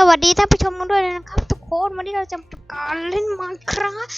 สวัสดีท่านผู้ชมกันด้วยนะครับ ทุกคนวันนี้เราจะประกาศเล่นมาครับ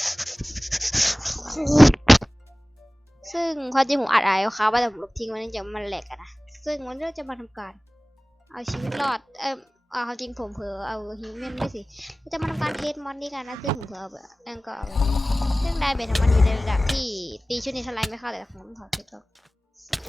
ซึ่งความจริงผมอัดอะไรครับว่าแต่ผมลบทิ้งไว้เนื่องจากมันแหลกอะนะซึ่งวันนี้เราจะมาทำการ เอาชีวิตรอดเออเอาความจริงผมเผลอเอาฮิวแมนด้วยสิเราจะมาทำการเทสมอนนี่กันนะซึ่งผมเผลอแบบนั่นก็ซึ่งได้เบนของมันอยู่ในระดับที่ตีชุดนี้ทลายไม่เข้าแต่ผมต้องถอดชุดก็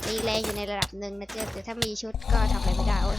ตีแรงอยู่ในระดับหนึ่งนะเจ๊แต่ถ้ามีชุดก็ทำอะไรไม่ได้โอ้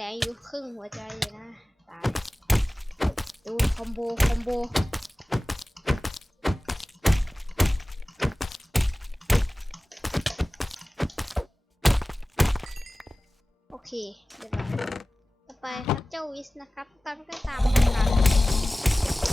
ดงอยู่ครึ่งหัวใจเลยนะ ตาย ดูคอมโบ คอมโบโอเคเรียบร้อยต่อไปครับเจ้าวิสนะครับตามก็ตามมาทำการ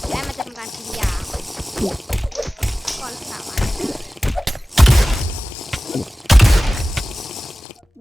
และมันจะทำการกินยาก่อนสามอัน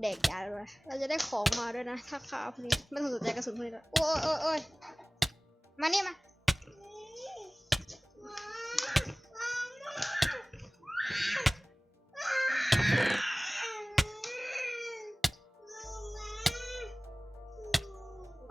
ดกยาด้วยเราจะได้ของมาด้วยนะถ้าขาวพวกนี้ไม่ต้องสนใจกระสุนพวกนี้ด้วยโอ้ยโอ้ยโอ้ยมานี่มา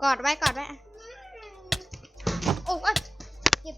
กอดไว้กอดไว้อะโอ้ยเจ็บ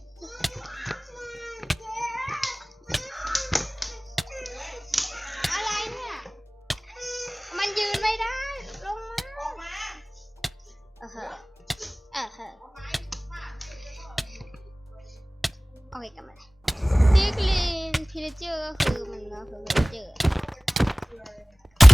นพิเจอร์ก็คือมันก็คือพิเจอร์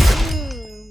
อืม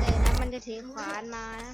เจอนะมันจะถือขวานมานะ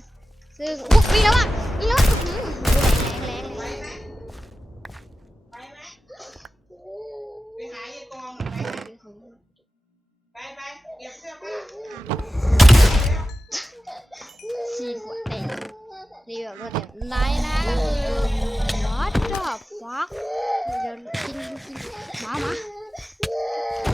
ซึ่งอุ๊ยมีแล้วอะมีแล้วแรงแรงแรง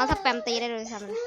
าจริงๆมันสามารถสแปมตีได้เลยซ้ำนะ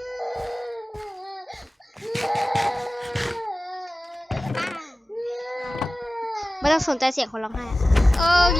ไม่ต้องสนใจเสียงคนร้องไห้เอ้ย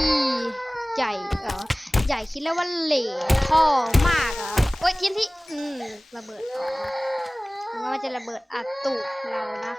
ใหญ่เหรอใหญ่คิดแล้วว่าเหล่ท่อมากเหรอะโอ้ยทีนที่อืมระเบิดว่ามันจะระเบิดอัดตูดเรานะ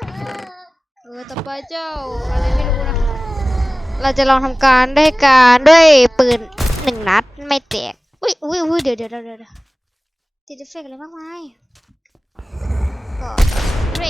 เออต่อไปเจ้าอะไรไม่รู้นะเราจะลองทำการด้วยการด้วยปืนหนึ่งนัดไม่แตกอุ้ยอุ้ยอุ้ยเดี๋ยวเดี๋ยวเดี๋ยวเดี๋ยว ติดเอฟเฟกต์อะไรมากมายก็เร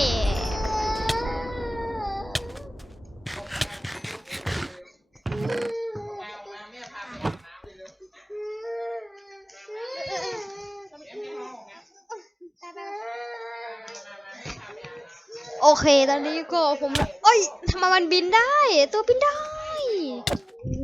โอเค ตอนนี้ก็ผมเอ้ยทำไมมันบินได้ ตัวบินได้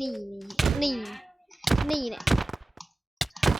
นี่ นี่ นี่เนี่ย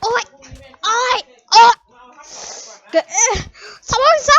โอ้ย โอ้ย โอ้ยเกิดสมองซะ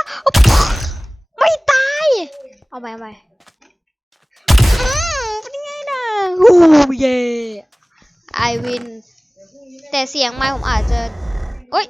ไม่ตาย เอาไปเอาไปอืมเป็นไงนะโอ้เย่ไอวิน แต่ เสียงไมค์ผมอาจจะโอ้ย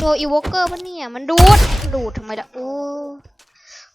ตัวอีวอเกอร์ปะเนี่ย มันดูด ดูดทำไมล่ะ โอ้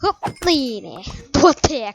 ฮึบนี่เนี่ยตัวแตก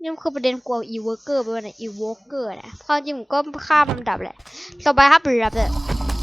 นี่มันคือประเด็นกลัวอีวอเกอร์ไปวันไหนอีวอเกอร์นะความจริงผมก็ข้ามลำดับแหละ ต่อไปครับระดับเลย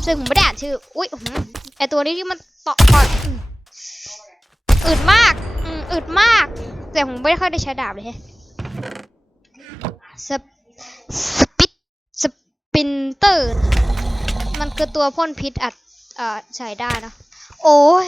ซึ่งผมไม่ได้อ่านชื่อ อุ้ยอื้อหือไอตัวนี้ที่มันต่อก่อนอึดมากอืมอึดมาก แต่ผมไม่ค่อยได้ใช้ดาบเลยแฮะสปสปิสปินเตอร์ มันคือตัวพ่นพิษอัดเอ่อใช้ได้นะ โอ้ย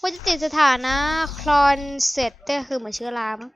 ว่าจะติดสถานะคลอนเสร็จก็คือเหมือนเชื้อรามั้ง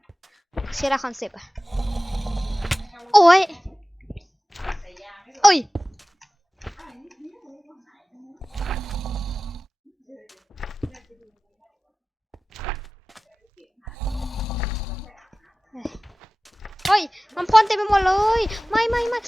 เชื้อราคอนเซปต์อะโอ้ยโอ้ยเฮ้ย มันพ่นเต็มไปหมดเลย ไม่ไม่ไม่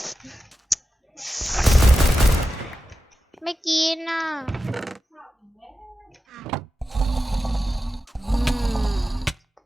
ไม่กินน่ะ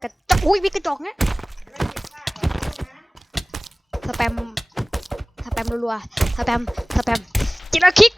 กระจกอุ้ยมีกระจกเนี่ยสแปมสแปมรัวๆสแปมสแปมจิราคิก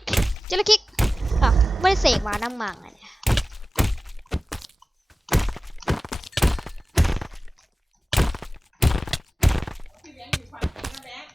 จิลคิกค่ะไม่ได้เสกมาน้ำมังอะเนี่ยพี่แบงค์อยู่ฝั่งนี้นะแบงค์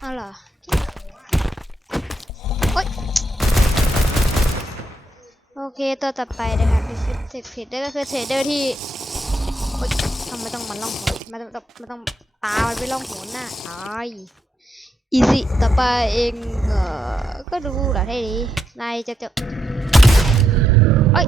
เอเหรอ เคตัวต่อไปนะคะคือเทรดเทรดเดอร์ก็คือเทรดเดอร์ที่โอ๊ยต้องไม่ต้องมันล่องหนไม่ต้องไม่ต้องตามันไปล่องหนหน้าตายอีซี่ต่อไปเองเอ่อก็ดูแหละให้ดีนายจะจะเอ้ย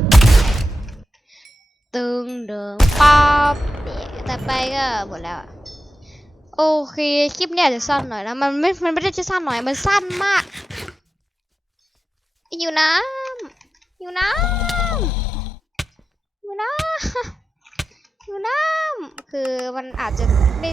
ตึงเดิมป๊อปต่อไปก็หมดแล้วโอเค คลิปเนี่ยจะสั้นหน่อยนะ มันไม่ มันไม่ได้จะสั้นหน่อย มันสั้นมาก อยู่น้ำ อยู่น้ำอยู่น้ำอยู่น้ำคือมันอาจจะไม่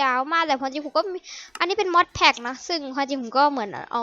ยาวมากแต่ความจริงผมก็มีอันนี้เป็นมอดแพ็กนะซึ่งความจริงผมก็เหมือนเอา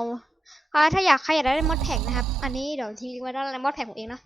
ถ้าอยากใครอยากได้มอดแพ็กนะครับ อันนี้เดี๋ยวทิ้งลิงไว้ด้านล่างมอดแพ็กผมเองนะ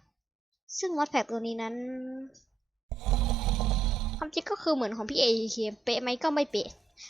ซึ่งมอดแพ็กตัวนี้นั้นความจริงก็คือเหมือนของพี่เอเคเป๊ะไหมก็ไม่เป๊ะ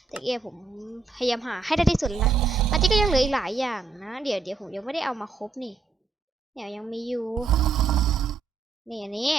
แต่เอผมพยายามหาให้ได้ที่สุดแล้วนะอันนี้ก็ยังเหลืออีกหลายอย่างนะ เดี๋ยวเดี๋ยวผมยังไม่ได้เอามาครบนี่ เนี่ยยังมีอยู่ นี่อันนี้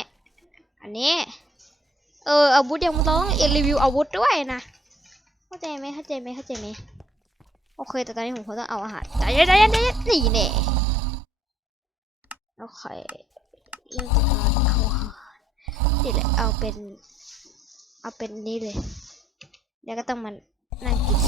อันนี้ เอออาวุธยังต้องเอรีวิวอาวุธด้วยนะ เข้าใจไหมเข้าใจไหมเข้าใจไหมโอเค แต่ตอนนี้ผมคงต้องเอาอาหารใจเย็นใจเย็นใจเย็นนี่แน่โอเคเรื่องจากการเอาอาหารนี่แหละเอาเป็น เอาเป็นนี่เลยแล้วก็ต้องมานั่งกิน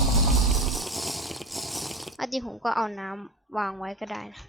อันจริงผมก็เอาน้ำวางไว้ก็ได้นะ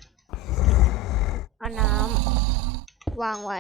เอาน้ำวางไว้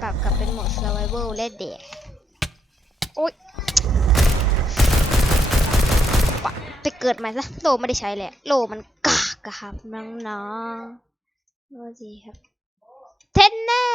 ปรับกลับเป็นโหมด survival เล่นเด็กโอ๊ยปะไปเกิดใหม่ซะโลไม่ได้ใช้แหละโลมันกากะครับน้องๆโอ้จีครับ เทนแน่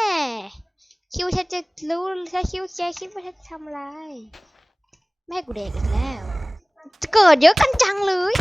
คิวฉันจะรู้ถ้าคิวแกคิดว่าฉันทำอะไร แม่กูเด็กอีกแล้ว จะเกิดเยอะกันจังเลย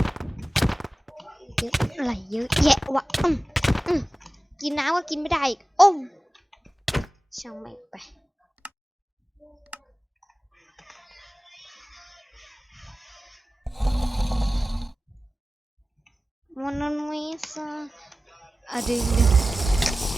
อะอะไรเยอะแยะวะอืมอืมกินน้ำก็กินไม่ได้อีกโอ้มช่างไม่งไป มันนั่นไม่ซะอะดึง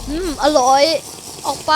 อืม อร่อย ออกไป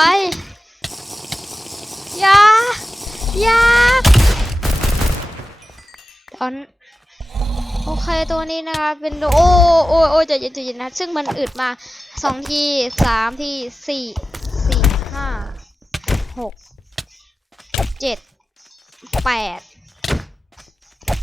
ยายาตอน โอเคตัวนี้นะคะเป็นโอ้โอ้โอ้จเย็นใจเย็นนะ ซึ่งมันอึดมาสองทีสามทีสี่สี่ห้าหกเจ็ดแปด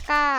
เก้า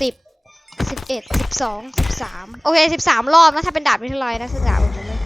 สิบสิบเอ็ดสิบสองสิบสามโอเคสิบสามรอบนะถ้าเป็นดาบวิทยาลัยนะสิบสามเลย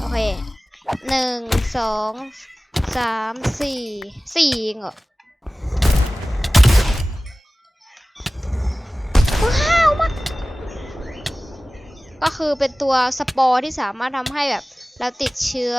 โอเคหนึ่งสองสามสี่สี่เหรอ ว้าวมาก ก็คือเป็นตัวสปอร์ที่สามารถทำให้แบบเราติดเชื้อ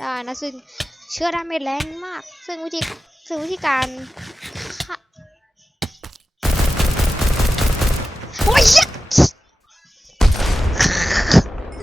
ได้นะซึ่งเชื้อดาเมจแรงมาก ซึ่งวิธีซึ่งวิธีการโอ้ย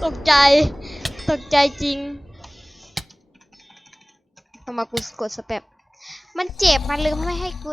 ตกใจตกใจจริงทำไมากูกดสเปมมันเจ็บมันลืมไม่ให้กู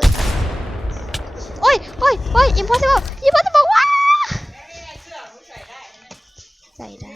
โอ้ยโอ้ยโอ้ย impossible impossible ใส่ได้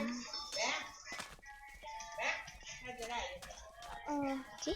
เออจิ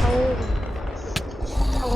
โอ้โอ้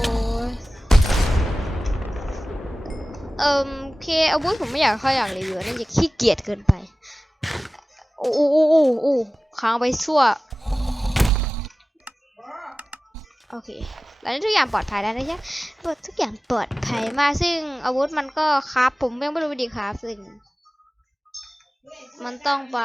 เอ่มโอเคอาวุธผมไม่อยากค่อยอยากรีวิวนั่นจะขี้เกียจเกินไปอ้โอ้โอ้โอ้โอ้ค้างไปชั่ว โอเคแล้วทุกอย่างปลอดภัยแล้วนะจ๊ะทุกอย่างปลอดภัยมากซึ่งอาวุธมันก็ครับ ผมยังไม่รู้วิธีครับซึ่ง มันต้องไป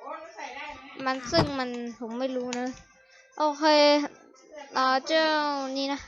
โอ้ยใส่ได้ไหมมันซึ่งมันผมไม่รู้นะ โอเคเอ่อเจ้านี่นะ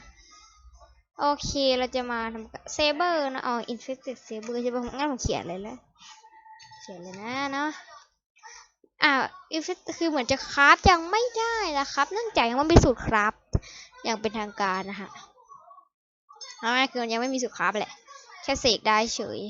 โอเคเราจะมาทำเซเบอร์นะอ๋ออินฟคเต็ดเซเบอร์ใช่ปะงั้นผมเขียนเลยแล้ว เขียนเลยนะเนาะ อ่าอินเฟคือเหมือนจะคราฟยังไม่ได้นะครับเนื่องจากยังไม่มีสูตรคราฟอย่างเป็นทางการนะฮะเอาง่ายคือมันยังไม่มีสูตรคราฟแหละ แค่เสกได้เฉย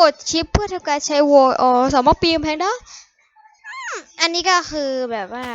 กดชิปเพื่อทำการใช้วอลอ๋อสามารถปีนแพงได้ออันนี้ก็คือแบบว่า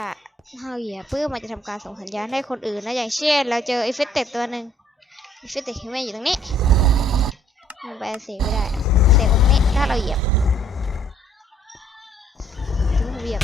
เราเหยียปื้มมันจะทำการส่งสัญญาณให้คนอื่นนะอย่างเช่น เราเจอเอฟเฟกต์ตัวหนึ่งเอฟเฟกต์ฮิวแมนอยู่ตรงนี้มันไปเสียไม่ได้ ถ้าเราเหยียบถึงเหยียบ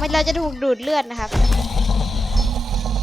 มันเราจะถูกดูดเลือดนะครับ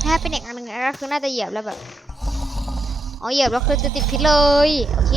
ถ้าเป็นเอีกอันหนึ่งก็คือน่าจะเหยียบแล้วแบบอ๋อเหยียบแล้วคือจะติดพิษเลยโอเค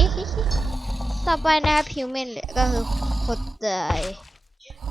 ต่อไปนะครับพิวเมนก็คือคนตาย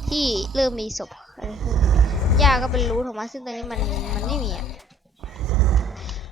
ที่เริ่มมีศพยาก็เป็นรูทออกมาซึ่งตอนนี้มันมันไม่มีอะ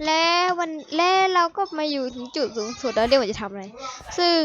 และวันและเราก็มาอยู่ถึงจุดสูงสุดแล้วเดี๋ยวจะทำอะไร ซึ่ง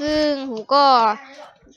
ซึ่งผมก็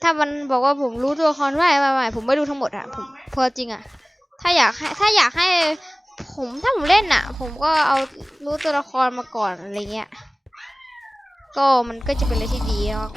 ถ้ามันบอกว่าผมรู้ตัวละครว่าไม่ไม่ผมไม่รู้ทั้งหมดอะผมเพอจริงอะถ้าอยากให้ถ้าอยากให้ผมถ้าผมเล่นอะผมก็เอารู้ตัวละครมาก่อนอะไรเงี้ย ก็มันก็จะเป็นอะไรที่ดีเนาะ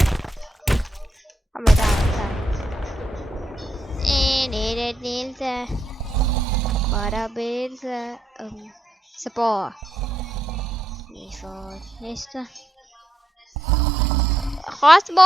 ทำไมได้ไม่ได้เอ๊ะเดเดเดนจะ บาดาเบนจะเอ่มสปอร์นี่ฟอร์เนสต์คอสโบ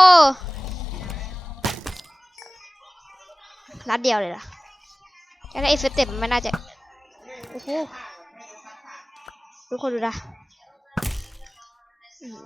นัดเดียวเลยล่ะแค่ได้เอฟเฟต์มันไม่น่าจะ โอ้โหทุกคนดูนะอืม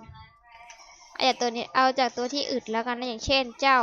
เอาจากตัวนี้เอาจากตัวที่อึดแล้วกันนะอย่างเช่นเจ้า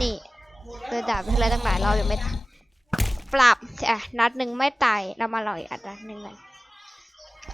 นี่ตัวดาบไปอะไรตั้งหลายรอบยังไม่ ปรับอะนัดหนึ่งไม่ตายเรามาลอยอัดนัดหนึ่งกัน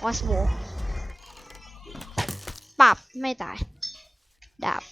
วอสโบปรับไม่ตายดาบ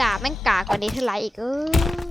ด่าแม่งกากกว่านี้เท่าไรอีกเออ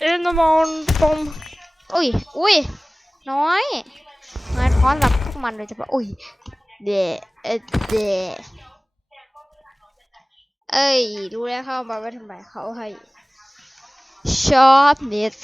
เอ็นมอนปมอุ้ยอุ้ยน้อยงานท้อนรับพวกมันเลยจะบอกอุ้ยเดะเอะเดะ เอ้ยรู้แล้วเข้ามาว่าทำไมเขาให้ชอบเน็ต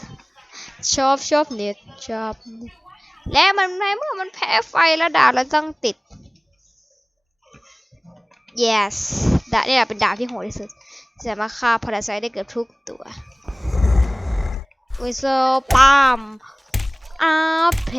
ชอบชอบเน็ตชอบเน็ตและมันในเมื่อมันแพ้ไฟแล้วดาบแล้วต้องติด yes ดาบนี่แหละเป็นดาบที่โหดที่สุดสามารถฆ่าพาราไซได้เกือบทุกตัววิโซปามอาเพ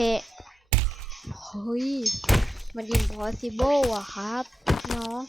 เฮ้ยมัน impossible อะครับ น้อง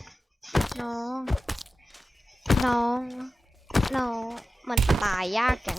น้อง น้องน้องมันตายยากจัง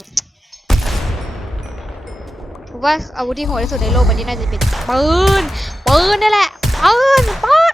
ผมว่าอาวุธที่โหดที่สุดในโลกวันนี้น่าจะเป็นปืนปืนนี่แหละปืนปืน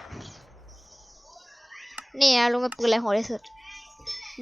นี่นะรู้ไหมปืนอะไรโหดที่สุด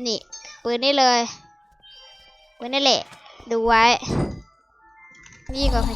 นี่ปืนนี่เลยปืนนี่แหละ ดูไว้ นี่ก็ใคร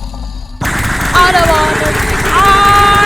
ออเดอร์บอลอ้า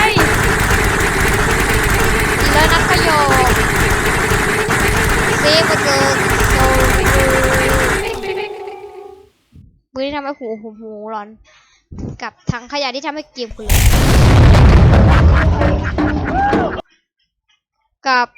ยอีแล้วนักขยโย เซฟมาเจอโซปืนที่ทำให้หูหูหูร้อน กับถังขยะที่ทำให้เกมคุณเลยกับ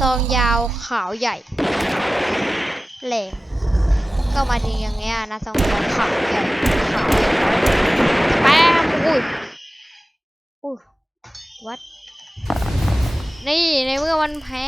ซองยาวขาวใหญ่แหลมก็มาถึงอย่างเงี้ยนะซองยาวขาวใหญ่ขาวใหญ่แป๊มอุ้ยอุ้ยวัดนี่ในเมื่อมันแพ้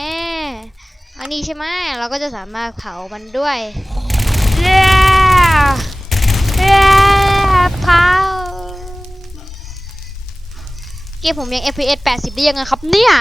อันนี้ใช่ไหมเราก็จะสามารถเผามันด้วยเย้เย้เผาเกมผมยัง FPS 80 ได้ยังไงครับเนี่ย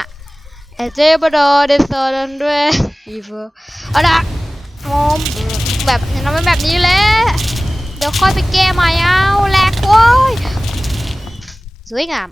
เอเจบดอเดซอดันด้วยอีเฟอร์เอาละมอมแบบทำเป็นแบบนี้แหละเดี๋ยวค่อยไปแก้ใหม่เอาแหลกโว้ยสวยงาม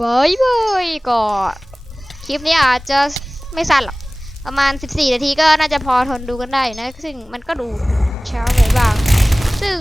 บายบายก็คลิปนี้อาจจะ ไม่สั้นหรอก ประมาณ 14 นาทีก็น่าจะพอทนดูกันได้นะ ซึ่งมันก็ดูเช้าไปบ้าง ซึ่ง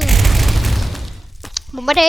ผมไม่ได้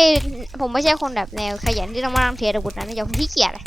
ผมไม่ใช่คนแบบแนวขยันที่ต้องมานั่งเทียร์อาวุธนะอย่างผมขี้เกียจเลย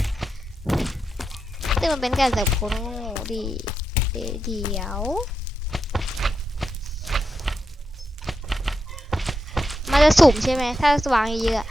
ซึ่งมันเป็นการเสิร์ฟคนโง่ดีเดเดี๋ยว มันจะสุ่มใช่ไหม ถ้าสว่างเยอะ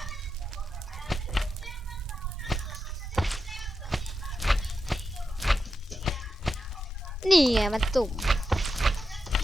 นี่ไงมันสุ่ม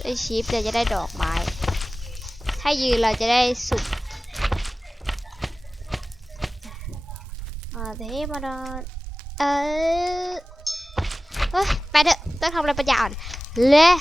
ได้ชิปเราจะได้ดอกไม้ ถ้ายืนเราจะได้สุ่มอ่าเทมาดอนเออเฮ้ยไปเถอะต้องทำอะไรประหยัดเลย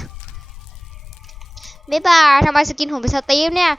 บ๊ายบายทำไมสกินผมเป็นสตีฟเนี่ย